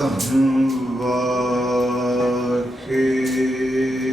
ਧੰਨ ਵਾਖੇ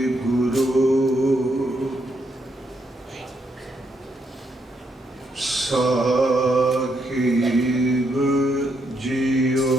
ਗੁਰੂ। ਸਾਹਿਬ ਜੀਓ।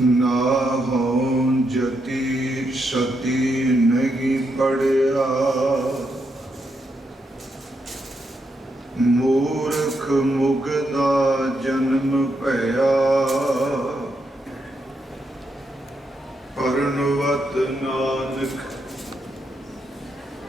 ਨਾ ਹੋਂ ਜਤੀ ਸਤੀ ਨਹੀਂ ਪੜਿਆ। ਮੂਰਖ ਮੁਗਦਾ ਜਨਮ ਭਇਆ। ਪਰਨਵਤ ਨਾਨਕ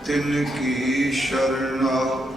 ਤਿਨ ਕੀ ਸ਼ਰਣਾ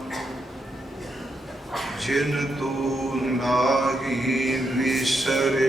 ਜਿਨ ਤੂੰ ਨਾਹੀ ਵਿਸਰਿਆ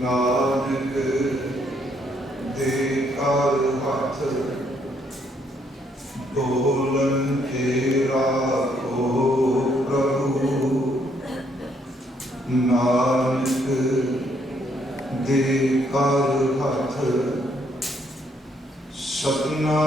ਨਾਨਕ ਦੇ ਕਰ ਹੱਥ ਡੋਲਨ ਤੇਰਾ ਕੋ ਪ੍ਰਭੂ। ਨਾਨਕ ਦੇ ਕਰ ਹੱਥ ਸਤਨਾ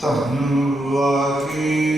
ਧੰਨ ਵਾਹਿ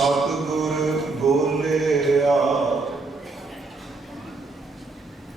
ਸਤਿਗੁਰ ਬੋਲਿਆ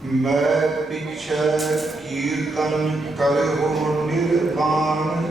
ਮੈਂ ਪਿਛੈ ਕੀਰਤਨ ਕਰਹੁ ਨਿਰਵਾਣ।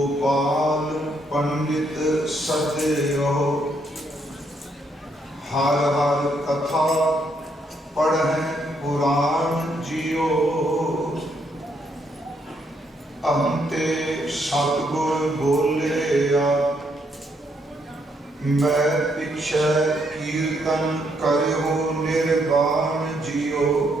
ਪਿਛੈ ਕੀਰਤਨ ਕਰਿਓ, ਨਿਰਵਾਣ ਜੀਓ।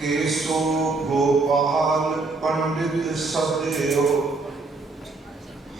ਕੇਸੋ ਗੋਪਾਲ ਪੰਡਿਤ ਸਦਿਓ।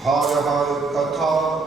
ਹਰ ਹਰ ਕਥਾ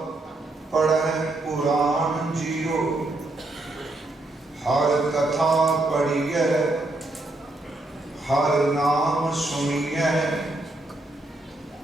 ਪੜੈ ਪੁਰਾਣ ਜੀਓ। ਹਰ ਕਥਾ ਪੜੀਐ ਹਰ ਨਾਮ ਸੁਣੀਐ।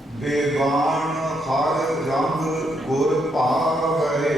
ਬੇਬਾਨ ਹਰ ਰੰਗ ਗੁਰ ਪਾਵੈ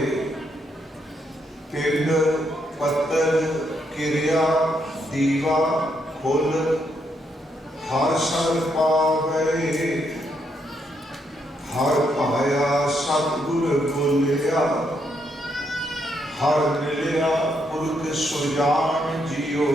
ਪਿੰਡ ਪੱਤਰ ਕਿਰਿਆ ਦੀਵਾ ਫੁੱਲ ਹਰ ਸਰ ਪਾਵੈ। ਹਰ ਪਾਇਆ ਸਤਿਗੁਰ ਬੋਲਿਆ, ਹਰ ਮਿਲਿਆ ਪੁਰਖ ਸੁਜਾਨ ਜੀਓ।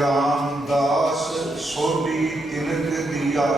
ਰਾਮਦਾਸ ਸੋਢੀ ਤਿਲਕ ਦੀਆ।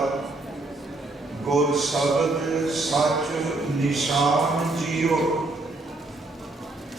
ਗੁਰ ਸ਼ਬਦ ਸੱਚ ਨਿਸ਼ਾਨ ਜੀਓ।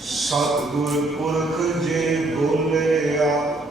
ਸਤਿਗੁਰ ਪੁਰਖ ਜੇ ਬੋਲਿਆ,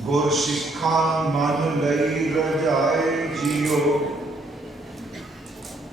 ਗੁਰ ਸਿੱਖਾਂ ਮਨ ਲਈ ਰਜਾਏ ਜੀਓ।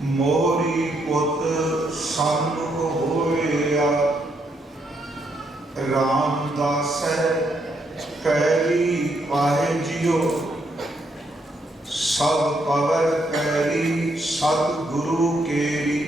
ਮੋਰੀ ਪੁੱਤ ਸੰਨ ਹੋਇਆ, ਰਾਮਦਾਸੈ ਕੈਰੀ ਪਾਏ ਜਿਉ ਸਭ ਪਵਰ ਕੈਰੀ ਸਤ ਗੁਰੂ ਕੇਰੀ,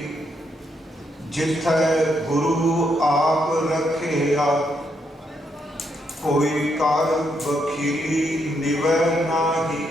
ਜਿਥੈ ਗੁਰੂ ਆਪ ਰਖਿਆ, ਕੋਈ ਕਰ ਬਖੀਲੀ ਨਿਵੈ ਨਾਹੀ।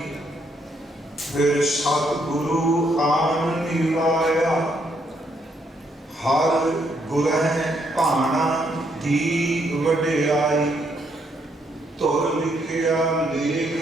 ਫਿਰ ਸਤ ਗੁਰੂ ਆਨ ਨਿਵਾਇਆ, ਹਰ ਗੁਰਹਿ ਭਾਣਾ ਦੀ ਵਡਿਆਈ। ਤੁਰ ਲਿਖਿਆ ਲੇਖ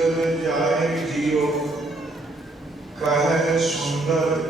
ਕਹੈ ਸੁੰਦਰ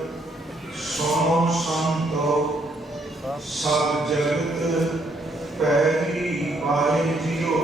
ਸੁਨੋ ਸੰਤੋ ਸਭ ਜਗਤ ਪੈਰੀ ਪਾਏ ਜਿਉ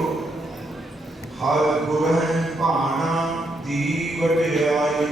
ਹਰ ਗੁਰਹਿ ਭਾਣਾ ਦੀ ਵਡਿਆਈ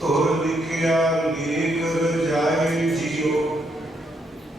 ਤੁਰ ਲਿਖਿਆ ਲੇਖ ਰਜਾਏ ਜਿਉ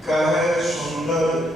ਕਹੈ ਸੁੰਦਰ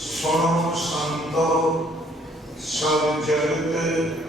ਸੁਣੋ ਸੰਤੋ ਸਭ ਜਗਤ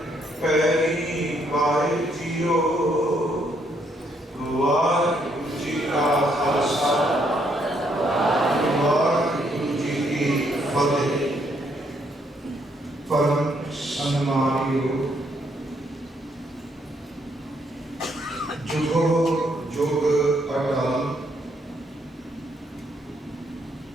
ਪੈਰੀ ਪਾਏ ਜਿਉ ਵਾਹਿਗੁਰੂ ਜੀ ਕਾ ਖਾਲਸਾ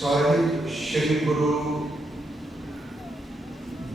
ਸਾਹਿਬ ਸ੍ਰੀ ਗੁਰੂ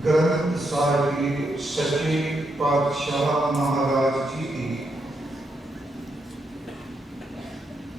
ਗ੍ਰੰਥ ਸਾਹਿਬ ਜੀ ਸੱਚੇ ਪਾਤਸ਼ਾਹ ਮਹਾਰਾਜ ਜੀ ਦੀ।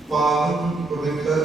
ਪਾਵਨ ਪਵਿੱਤਰ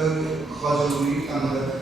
ਖਜ਼ੂਰੀ ਅੰਦਰ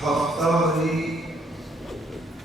ਹਫਤਾਵਾਰੀ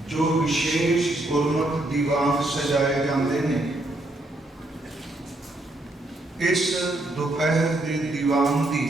ਜੋ ਵਿਸ਼ੇਸ਼ ਗੁਰਮਤਿ ਦੀਵਾਨ ਸਜਾਏ ਜਾਂਦੇ ਨੇ, ਇਸ ਦੁਪਹਿਰ ਦੇ ਦੀਵਾਨ ਦੀ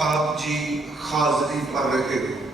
ਆਪ ਜੀ ਹਾਜ਼ਰੀ ਭਰ ਰਹੇ ਹੋ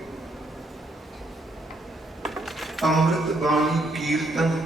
ਅੰਮ੍ਰਿਤ ਬਾਣੀ ਕੀਰਤਨ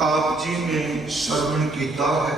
ਆਪ ਜੀ ਨੇ ਸਰਵਣ ਕੀਤਾ ਹੈ।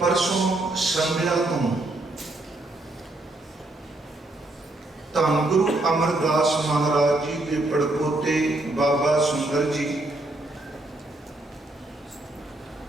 ਪਰਸੋਂ ਸੰਧਿਆ ਤੋਂ ਧੰਨ ਗੁਰੂ ਅਮਰਦਾਸ ਮਹਾਰਾਜ ਜੀ ਦੇ ਪੜਪੋਤੇ ਬਾਬਾ ਸੁੰਦਰ ਜੀ,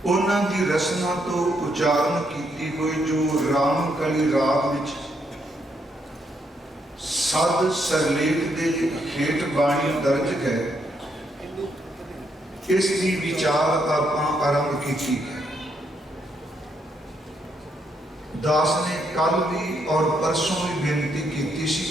ਉਹਨਾਂ ਦੀ ਰਸਨਾ ਤੋਂ ਉਚਾਰਨ ਕੀਤੀ ਹੋਈ ਜੋ ਰਾਮ ਕਲੀ ਰਾਗ ਵਿੱਚ ਸਦ ਸਰਲੇਖ ਦੇ ਹੇਠ ਬਾਣੀ ਦਰਜ ਹੈ। ਇਸ ਦੀ ਵਿਚਾਰ ਆਪਾਂ ਆਰੰਭ ਕੀਤੀ ਹੈ। ਦਾਸ ਨੇ ਕੱਲ ਵੀ ਔਰ ਪਰਸੋਂ ਵੀ ਬੇਨਤੀ ਕੀਤੀ ਸੀ।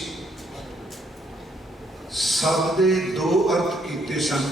ਸਦ ਦੇ ਦੋ ਅਰਥ ਕੀਤੇ ਸਨ।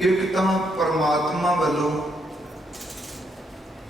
ਇੱਕ ਤਾਂ ਪਰਮਾਤਮਾ ਵੱਲੋਂ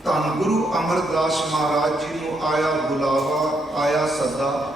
ਧੰਨ ਗੁਰੂ ਅਮਰਦਾਸ ਮਹਾਰਾਜ ਜੀ ਨੂੰ ਆਇਆ ਬੁਲਾਵਾ, ਆਇਆ ਸੱਦਾ।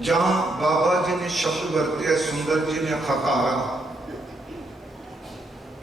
ਜਾਂ ਬਾਬਾ ਜੀ ਨੇ ਸ਼ਬਦ ਵਰਤਿਆ, ਸੁੰਦਰ ਜੀ ਨੇ ਹਕਾਰਾ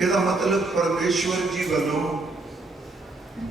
ਇਹਦਾ ਮਤਲਬ ਪਰਮੇਸ਼ਵਰ ਜੀ ਵੱਲੋਂ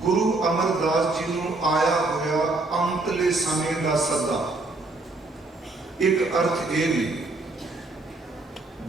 ਗੁਰੂ ਅਮਰਦਾਸ ਜੀ ਨੂੰ ਆਇਆ ਹੋਇਆ ਅੰਤਲੇ ਸਮੇਂ ਦਾ ਸੱਦਾ। ਇੱਕ ਅਰਥ ਇਹ ਨੇ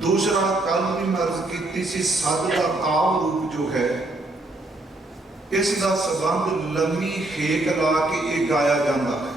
ਦੂਸਰਾ ਕੱਲ ਵੀ ਮਰਜ਼ ਕੀਤੀ ਸੀ, ਸਦ ਦਾ ਕਾਮ ਰੂਪ ਜੋ ਹੈ ਇਸ ਦਾ ਸਬੰਧ ਲੰਮੀ ਖੇਕ ਲਾ ਕੇ ਇਹ ਗਾਇਆ ਜਾਂਦਾ ਹੈ।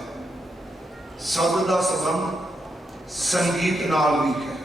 ਸਦ ਦਾ ਸਬੰਧ ਸੰਗੀਤ ਨਾਲ ਵੀ ਹੈ।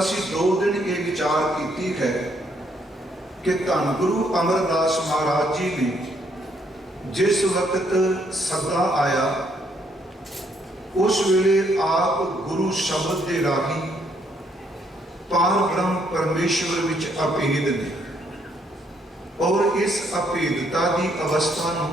ਅਸੀਂ ਦੋ ਦਿਨ ਇਹ ਵਿਚਾਰ ਕੀਤੀ ਹੈ ਕਿ ਧੰਨ ਗੁਰੂ ਅਮਰਦਾਸ ਮਹਾਰਾਜ ਜੀ ਨੇ ਜਿਸ ਵਕਤ ਸਦਾ ਆਇਆ, ਉਸ ਵੇਲੇ ਆਪ ਗੁਰੂ ਸ਼ਬਦ ਦੇ ਰਾਹੀਂ ਪਾਰ ਬ੍ਰਹਮ ਪਰਮੇਸ਼ਵਰ ਵਿੱਚ ਅਭੇਦ ਨੇ। ਔਰ ਇਸ ਅਭੇਦਤਾ ਦੀ ਅਵਸਥਾ ਨੂੰ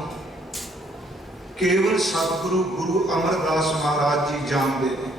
ਕੇਵਲ ਸਤਿਗੁਰੂ ਗੁਰੂ ਅਮਰਦਾਸ ਮਹਾਰਾਜ ਜੀ ਜਾਣਦੇ ਨੇ।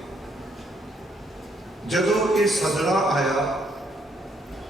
ਜਦੋਂ ਇਹ ਸਦੜਾ ਆਇਆ,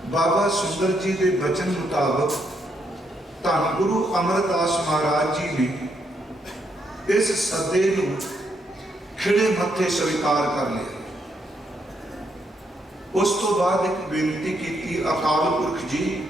ਬਾਬਾ ਸੁੰਦਰ ਜੀ ਦੇ ਬਚਨ ਮੁਤਾਬਕ ਧੰਨ ਗੁਰੂ ਅਮਰਦਾਸ ਮਹਾਰਾਜ ਜੀ ਨੇ ਇਸ ਸੱਦੇ ਨੂੰ ਖਿੜੇ ਮੱਥੇ ਸਵੀਕਾਰ ਕਰ ਲਿਆ। ਉਸ ਤੋਂ ਬਾਅਦ ਇੱਕ ਬੇਨਤੀ ਕੀਤੀ, ਅਕਾਲ ਪੁਰਖ ਜੀ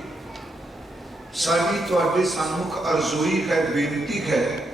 ਸਾਡੀ ਤੁਹਾਡੇ ਸਨਮੁਖ ਅਰਜ਼ੋਈ ਹੈ, ਬੇਨਤੀ ਹੈ,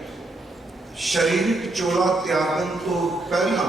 ਸਰੀਰਕ ਚੋਲਾ ਤਿਆਗਣ ਤੋਂ ਪਹਿਲਾਂ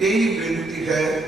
ਇਹ ਬੇਨਤੀ ਹੈ,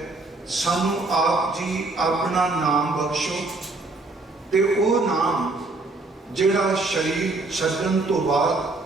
ਸਾਨੂੰ ਆਪ ਜੀ ਆਪਣਾ ਨਾਮ ਬਖਸ਼ੋ ਤੇ ਉਹ ਨਾਮ ਜਿਹੜਾ ਸਰੀਰ ਛੱਡਣ ਤੋਂ ਬਾਅਦ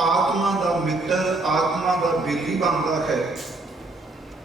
ਆਤਮਾ ਦਾ ਮਿੱਤਰ, ਆਤਮਾ ਦਾ ਬੇਲੀ ਬਣਦਾ ਹੈ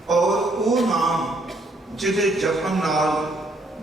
ਔਰ ਉਹ ਨਾਮ ਜਿਹਦੇ ਜਪਨ ਨਾਲ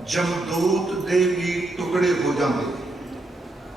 ਜਮਦੂਤ ਦੇ ਵੀ ਟੁਕੜੇ ਹੋ ਜਾਂਦੇ।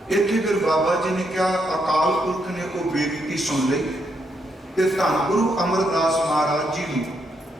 ਇੱਥੇ ਫਿਰ ਬਾਬਾ ਜੀ ਨੇ ਕਿਹਾ, ਅਕਾਲ ਪੁਰਖ ਨੇ ਉਹ ਬੇਨਤੀ ਸੁਣ ਲਈ ਤੇ ਧੰਨ ਗੁਰੂ ਅਮਰਦਾਸ ਮਹਾਰਾਜ ਜੀ ਨੂੰ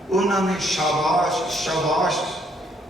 ਉਹਨਾਂ ਨੇ ਸ਼ਾਬਾਸ਼ ਸ਼ਾਬਾਸ਼,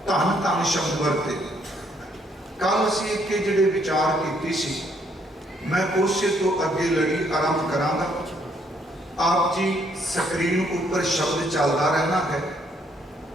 ਧੰਨ ਧੰਨ ਸ਼ਬਦ ਵਰਤੇ। ਕੱਲ ਅਸੀਂ ਇੱਕ ਜਿਹੜੇ ਵਿਚਾਰ ਕੀਤੀ ਸੀ, ਮੈਂ ਉਸੇ ਤੋਂ ਅੱਗੇ ਲੜੀ, ਆਰੰਭ ਕਰਾਂਗਾ। ਆਪ ਜੀ ਸਕਰੀਨ ਉੱਪਰ ਸ਼ਬਦ ਚੱਲਦਾ ਰਹਿਣਾ ਹੈ।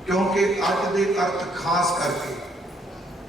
ਕਿਉਂਕਿ ਅੱਜ ਦੇ ਅਰਥ ਖਾਸ ਕਰਕੇ,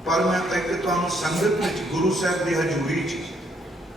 ਪਰ ਮੈਂ ਇੱਕ ਤੁਹਾਨੂੰ ਸੰਗਤ ਵਿੱਚ, ਗੁਰੂ ਸਾਹਿਬ ਦੀ ਹਜ਼ੂਰੀ 'ਚ,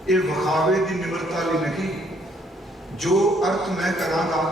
ਇਹ ਵਿਖਾਵੇ ਦੀ ਨਿਮਰਤਾ ਲਈ ਨਹੀਂ, ਜੋ ਅਰਥ ਮੈਂ ਕਰਾਂਗਾ,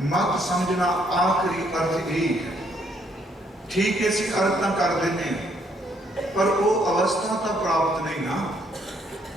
ਮਤ ਸਮਝਣਾ ਆਖਰੀ ਅਰਥ ਇਹ ਹੈ ਠੀਕ ਹੈ ਅਸੀਂ ਅਰਥ ਤਾਂ ਕਰ ਦਿੰਦੇ ਹਾਂ, ਪਰ ਉਹ ਅਵਸਥਾ ਤਾਂ ਪ੍ਰਾਪਤ ਨਹੀਂ ਨਾ।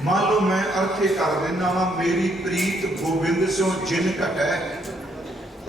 ਮੰਨ ਲਓ ਮੈਂ ਅਰਥ ਇਹ ਕਰ ਦਿੰਦਾ ਵਾਂ, ਮੇਰੀ ਪ੍ਰੀਤ ਗੋਬਿੰਦ ਸਿੰਘ ਜਿਨ ਘਟੈ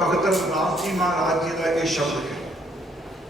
ਭਗਤ ਰਵਿਦਾਸ ਜੀ ਮਹਾਰਾਜ ਜੀ ਦਾ ਇਹ ਸ਼ਬਦ ਹੈ।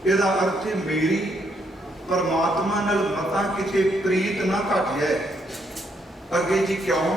ਇਹਦਾ ਅਰਥ ਹੈ, ਮੇਰੀ ਪਰਮਾਤਮਾ ਨਾਲ ਮਤਾ ਕਿਤੇ ਪ੍ਰੀਤ ਨਾ ਘਟ ਜਾਏ। ਅੱਗੇ ਜੀ ਕਿਉਂ?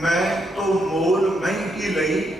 ਮੈਂ ਤੋਂ ਮੋਲ ਮਹਿੰਗੀ ਲਈ।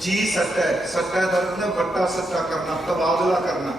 ਜੀ ਸਟੈ ਸਟੈ ਦਾ ਮਤਲਬ ਵੱਟਾ ਸੱਟਾ ਕਰਨਾ, ਤਬਾਦਲਾ ਕਰਨਾ।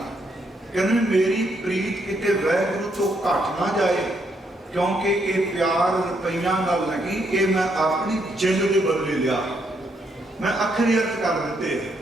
ਕਹਿੰਦੇ ਮੇਰੀ ਪ੍ਰੀਤ ਕਿਤੇ ਵੈਗੁਰੂ ਤੋਂ ਘਟ ਨਾ ਜਾਏ, ਕਿਉਂਕਿ ਇਹ ਪਿਆਰ ਰੁਪਈਆਂ ਨਾਲ ਨਹੀਂ, ਇਹ ਮੈਂ ਆਪਣੀ ਜਿੰਦ ਦੇ ਬਦਲੇ ਲਿਆ। ਮੈਂ ਅਖਰੀ ਅਰਥ ਕਰ ਦਿੱਤੇ।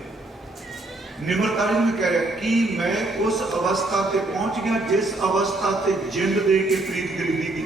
ਨਿਮਰਤਾ ਨੇ ਕਹਿ ਰਿਹਾ ਕਿ ਮੈਂ ਉਸ ਅਵਸਥਾ ਤੇ ਪਹੁੰਚ ਗਿਆ ਜਿਸ ਅਵਸਥਾ ਤੇ ਜਿੰਦ ਦੇ ਕੇ ਪ੍ਰੀਤ ਖਰੀਦੀ ਗਈ।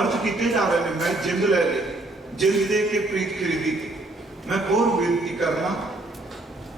ਅਰਥ ਕੀਤੇ ਜਾ ਰਹੇ ਨੇ, ਮੈਂ ਜਿੰਦ ਲੈ ਲਈ, ਜਿੰਦ ਦੇ ਕੇ ਪ੍ਰੀਤ ਖਰੀਦੀ ਗਈ। ਮੈਂ ਹੋਰ ਬੇਨਤੀ ਕਰਨਾ,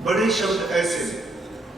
ਬੜੇ ਸ਼ਬਦ ਐਸੇ ਨੇ,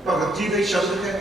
ਭਗਤ ਜੀ ਦੇ ਸ਼ਬਦ ਹੈ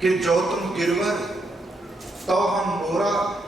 ਕਿ ਜੋ ਤੁਮ ਗਿਰਵਰ ਤੋ ਹਮ ਮੋਰਾ,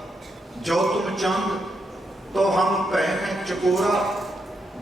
ਜੋ ਤੁਮ ਚੰਦ ਤੋ ਹਮ ਪੈ ਹੈ ਚਕੋਰਾ।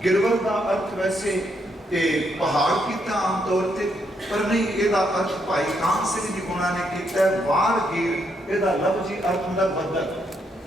ਗਿਰਵਰ ਦਾ ਅਰਥ ਵੈਸੇ ਇਹ ਪਹਾੜ ਕੀਤਾ ਆਮ ਤੌਰ ਤੇ ਪਰ ਨਹੀਂ ਇਹਦਾ ਅਰਥ ਭਾਈ ਕਾਨ ਸਿੰਘ ਜੀ ਗੁਣਾ ਨੇ ਕੀਤਾ ਵਾਰ ਗੀਰ ਇਹਦਾ ਲਫ਼ਜ਼ੀ ਅਰਥ ਹੁੰਦਾ ਬੱਦਲ।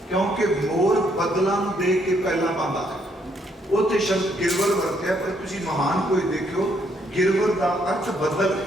ਕਿਉਂਕਿ ਮੋਰ ਬੱਦਲਾਂ ਨੂੰ ਦੇਖ ਕੇ ਪਹਿਲਾਂ ਪਾਉਂਦਾ ਹੈ। ਉੱਥੇ ਸ਼ਬਦ ਗਿਰਵਰ ਵਰਤਿਆ ਪਰ ਤੁਸੀਂ ਮਹਾਨ ਕੋਈ ਦੇਖਿਓ ਗਿਰਵਰ ਦਾ ਅਰਥ ਬਦਲ ਹੈ।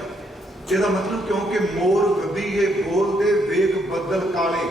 ਜਿਹਦਾ ਮਤਲਬ ਕਿਉਂਕਿ ਮੋਰ ਗੱਬੀਏ ਬੋਲਦੇ ਵੇਗ ਬੱਦਲ ਕਾਲੇ।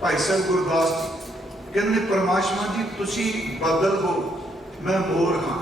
ਭਾਈ ਸਾਹਿਬ ਗੁਰਦਾਸ ਜੀ ਕਹਿੰਦੇ ਨੇ, ਪਰਮਾਤਮਾ ਜੀ ਤੁਸੀਂ ਬਦਲ ਹੋ। ਮੈਂ ਮੋਰ ਹਾਂ,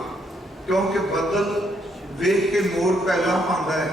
ਕਿਉਂਕਿ ਬੱਦਲ ਵੇਖ ਕੇ ਮੋਰ ਪਹਿਲਾਂ ਪਾਉਂਦਾ ਹੈ,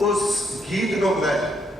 ਉਸ ਗੀਤ ਗਾਉਂਦਾ ਹੈ।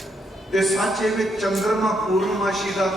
ਤੇ ਸੱਚ ਵਿੱਚ ਚੰਦਰਮਾ ਪੂਰਨਮਾਸ਼ੀ ਦਾ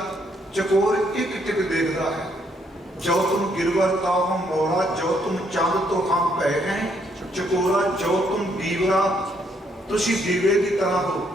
ਚਕੋਰ ਇੱਕ ਟਿਕ ਦੇਖਦਾ ਹੈ। ਜੋ ਤੁਮ ਗਿਰਵਰ ਤਾ ਮੋਰਾ, ਜੋ ਤੁਮ ਚੰਦ ਤੋਂ ਹਮ ਪੈ ਗਏ ਚਕੋਰਾ, ਜੋ ਤੁਮ ਦੀਵਰਾ, ਤੁਸੀਂ ਦੀਵੇ ਦੀ ਤਰ੍ਹਾਂ ਹੋ,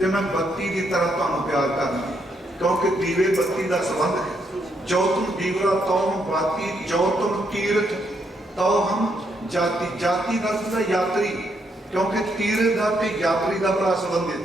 ਤੇ ਮੈਂ ਬੱਤੀ ਦੀ ਤਰ੍ਹਾਂ ਤੁਹਾਨੂੰ ਪਿਆਰ ਕਰਦਾ ਕਿਉਂਕਿ ਦੀਵੇ ਬੱਤੀ ਦਾ ਸੰਬੰਧ ਹੈ। ਜੋ ਤੁਮ ਦੀਵਰਾ ਤੋ ਹਮ ਬਾਤੀ ਜੋ ਤੁਮ ਤੀਰਥ ਤੋ ਹਮ ਜਾਤੀ। ਜਾਤੀ ਦਾ ਅਰਥ ਯਾਤਰੀ, ਕਿਉਂਕਿ ਤੀਰਥ ਦਾ ਤੇ ਯਾਤਰੀ ਦਾ ਬੜਾ ਸੰਬੰਧ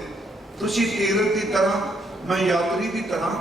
ਤੁਸੀਂ ਤੀਰਥ ਦੀ ਤਰ੍ਹਾਂ, ਮੈਂ ਯਾਤਰੀ ਦੀ ਤਰ੍ਹਾਂ,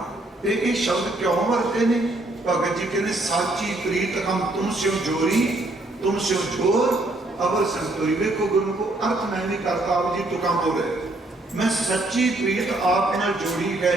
ਤੇ ਇਹ ਸ਼ਬਦ ਕਿਉਂ ਵਰਤੇ ਨੇ? ਭਗਤ ਜੀ ਕਹਿੰਦੇ, ਸਾਚੀ ਪ੍ਰੀਤ ਹਮ ਤੁਮ ਸਿਓ ਜੋਰੀ, ਤੁਮ ਸਿਓ ਜੋਰ, ਅਵਰ ਸੰਤੋਰੀ ਵੇਖੋ ਗੁਰੂ ਕੋ, ਅਰਥ ਮੈਂ ਨਹੀਂ ਕਰਤਾ ਆਪ ਜੀ ਤੁਕਾਂ ਬੋਲੇ ਮੈਂ ਸੱਚੀ ਪ੍ਰੀਤ ਆਪ ਨਾਲ ਜੋੜੀ ਹੈ।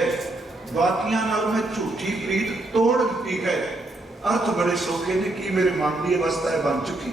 ਬਾਕੀਆਂ ਨਾਲ ਮੈਂ ਝੂਠੀ ਪ੍ਰੀਤ ਤੋੜ ਦਿੱਤੀ ਹੈ। ਅਰਥ ਬੜੇ ਸੌਖੇ ਨੇ ਕਿ ਮੇਰੇ ਮਨ ਦੀ ਅਵਸਥਾ ਹੈ ਬਣ ਚੁੱਕੀ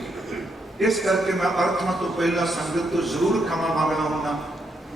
ਇਸ ਕਰਕੇ ਮੈਂ ਅਰਥਾਂ ਤੋਂ ਪਹਿਲਾਂ ਸੰਗਤ ਤੋਂ ਜ਼ਰੂਰ ਖਮਾ ਮੰਗਣਾ ਹੁੰਦਾ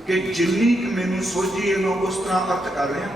ਕਿ ਜਿੰਨੀ ਕਿ ਮੈਨੂੰ ਸੋਝੀ ਹੈ ਉਸ ਤਰ੍ਹਾਂ ਅਰਥ ਕਰ ਰਿਹਾ।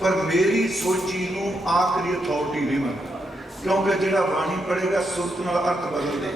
ਪਰ ਮੇਰੀ ਸੋਝੀ ਨੂੰ ਆਖਰੀ ਅਥਾਰਟੀ ਨਹੀਂ ਮੰਨਦਾ ਕਿਉਂਕਿ ਜਿਹੜਾ ਬਾਣੀ ਪੜੇਗਾ ਸੁਰਤ ਨਾਲ ਅਰਥ ਬਦਲ ਦੇ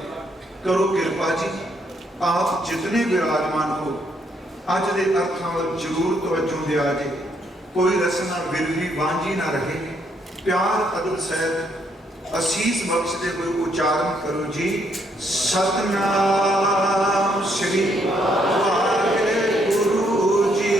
ਕਰੋ ਕਿਰਪਾ ਜੀ, ਆਪ ਜਿਤਨੇ ਵਿਰਾਜਮਾਨ ਹੋ, ਅੱਜ ਦੇ ਅਰਥਾਂ ਵੱਲ ਜ਼ਰੂਰ ਤਵੱਜੋ ਦਿਆ ਜੇ। ਕੋਈ ਰਸਨਾ ਵਿਰਵੀ ਵਾਂਝੀ ਨਾ ਰਹੇ। ਪਿਆਰ ਅਦਬ ਸਹਿਤ, ਅਸੀਸ ਬਖਸ਼ ਦੇ ਕੋਈ ਉਚਾਰਨ ਕਰੋ ਜੀ। ਸਤਨਾਮ ਸ੍ਰੀ ਵਾਹਿਗੁਰੂ ਜੀ।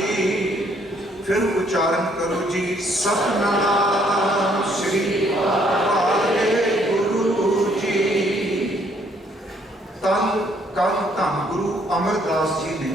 ਫਿਰ ਉਚਾਰਨ ਕਰੋ ਜੀ। ਸਤਨਾਮ ਸ੍ਰੀ ਵਾਹਿਗੁਰੂ ਜੀ। ਤਨ ਕੱਲ ਧੰਨ ਗੁਰੂ ਅਮਰਦਾਸ ਜੀ ਨੇ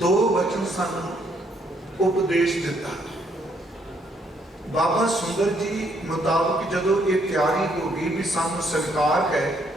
ਦੋ ਵਚਨ ਸਾਨੂੰ ਉਪਦੇਸ਼ ਦਿੱਤਾ। ਬਾਬਾ ਸੁੰਦਰ ਜੀ ਮੁਤਾਬਕ ਜਦੋਂ ਇਹ ਤਿਆਰੀ ਹੋ ਗਈ ਵੀ ਸਾਨੂੰ ਸਰਕਾਰ ਹੈ